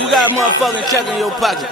you got a motherfucking check in your pocket,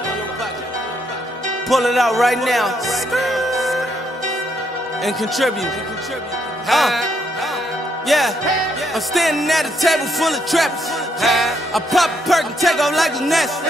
pull it out right now and contribute. Uh, yeah, I'm standing at a table full of trappers. I pop a Perc and take off like it's NASA.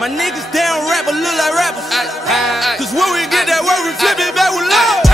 My niggas down rap, but look like rappers. Cause when we get that work, we flip it back with love.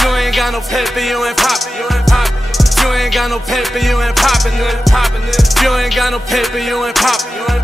You ain't got no paper, you ain't poppin', you ain't poppin'. You ain't got no paper, you ain't poppin', you ain't poppin'. You ain't got no paper, you ain't poppin', you ain't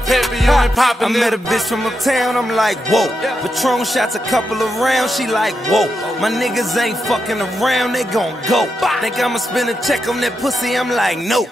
don't got no paper, you ain't poppin'. I met a bitch from uptown, I'm like, whoa. Patron shots a couple of rounds, she like, whoa. My niggas ain't fucking around, they gon' go. Think I'ma spend a check on that pussy, I'm like, no.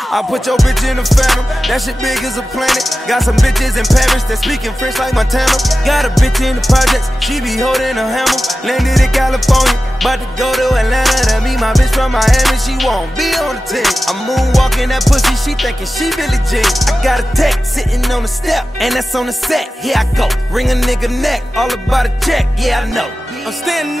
I put your bitch in the phantom, that shit big as a planet. Got some bitches in Paris that speaking French like Montana. Got a bitch in the projects, she be holding a hammer. Landed in California, about to go to Atlanta to meet my bitch from Miami. She won't be on the team. I'm moonwalking that pussy, she thinking she Billie Jean. I got a TEC sitting on the step, and that's on the set. Here I go, ring a nigga neck, all about a check. Yeah, I know. I'm standing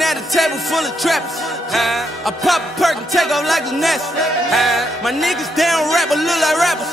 at a table full of trappers. I pop a Perc and take off like it's NASA. My niggas down rap, but look like rappers.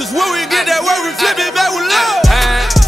Cause when we get that work, we flip it back with love.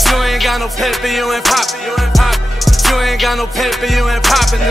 You ain't got no paper, you ain't poppin', you ain't poppin'. You ain't got no paper, you ain't poppin',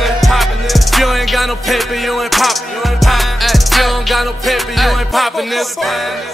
no paper, you ain't poppin', you ain't poppin'. You don't got no paper, you ain't poppin' this.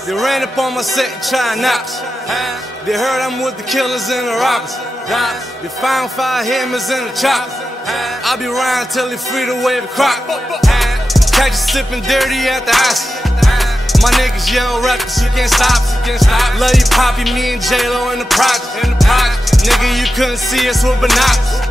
They ran up on my set and try knocks. They heard I'm with the killers and the robbers. They found five hammers in the chopper. I be round till they free the wave a crop. Catch you sippin' dirty at the ice. My niggas young reckless, you can't stop, you can't stop. Love you, Poppy, me and J-Lo in the project, in the project. Nigga, you couldn't see us with binoculars.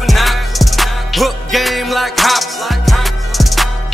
Hook game like hops.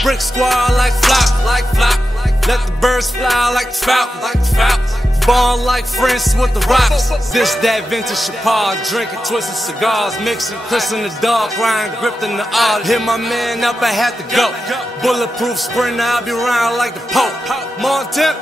Brick squad like flop, like flop. Let the birds fly like trout, like the falcon. Ball like friends with the rocks. This that vintage Chapar, drinking twisted cigars, mixing Chris in the dark, Ryan gripped in the art. Hit my man up, I had to go. Bulletproof sprinter, I'll be round like the Pope. Montana.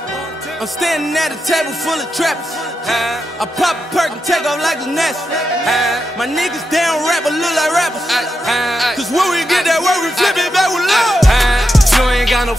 I'm standing at a table full of trappers. I pop a Perc and take off like it's NASA.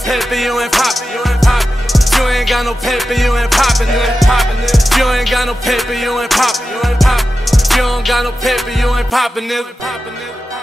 Paper, you ain't poppin', you ain't poppin'. You ain't got no paper, you ain't poppin', you ain't poppin'. You ain't got no paper, you ain't poppin', you ain't poppin'. You don't got no paper, you ain't poppin', nigga.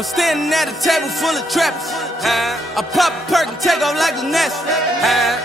I'm standing at a table full of trappers. I pop a Perc and take off like it's NASA.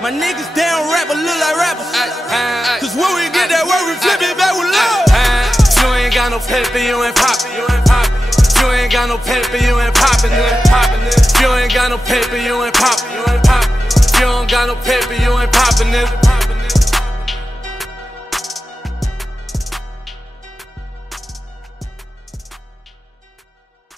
My niggas down rap, but look like rappers. Cause when we get that work, we flip it back with love. You ain't got no paper, you ain't poppin', you ain't poppin'. You ain't got no paper, you ain't poppin', you ain't poppin'. You ain't got no paper, you ain't poppin', you ain't poppin'. You don't got no paper, you ain't poppin'.